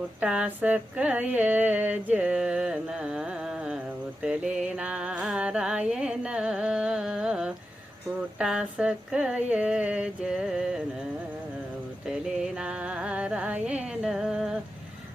उटासकय जन उठले नारायण। उटासकय जन उठले नारायण।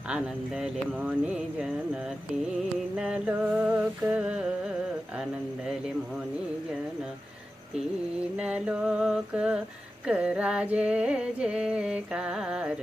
आनंदले मोनी जन तीन लोक। आनंदले मोनी जन तीन लोक। करा जे जे कार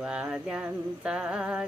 वाद्यांचा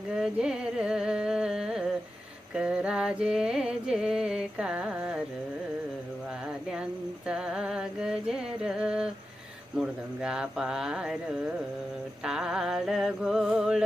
गजेर. करा जे जे कार वाद्यांचा गजेर. मुर्दंगा पार टाळ घोळ.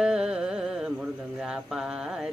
मुर्दंगा पार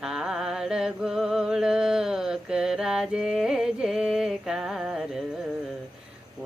टाळ गोळ करा जे जे कार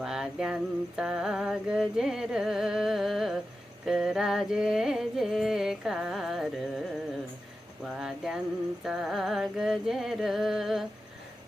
वाद्यांचा गजेर. करा जे कार. वाद्यांचा गजेर.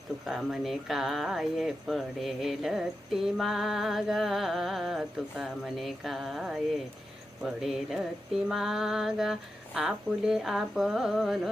तुका म्हणे काय पडेल ती मागा. तुका म्हणे काय पडेल ती मागा. आपुले आपण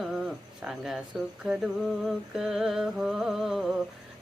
सांगा सुख दुःख हो.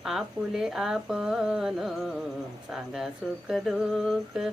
आपुले आपण सांगा सुख दुःख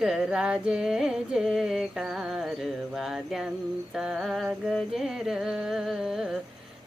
करा जे कार वाद्यांचा गजेर.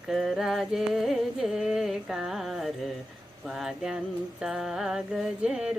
करा जे कार वाद्यांचा गजेर.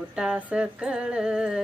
उठा सकळ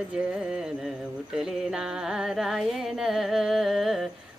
जन उठले नारायण.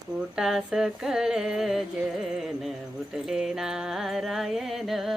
उठा सकळ जन उठले नारायण I Narayana.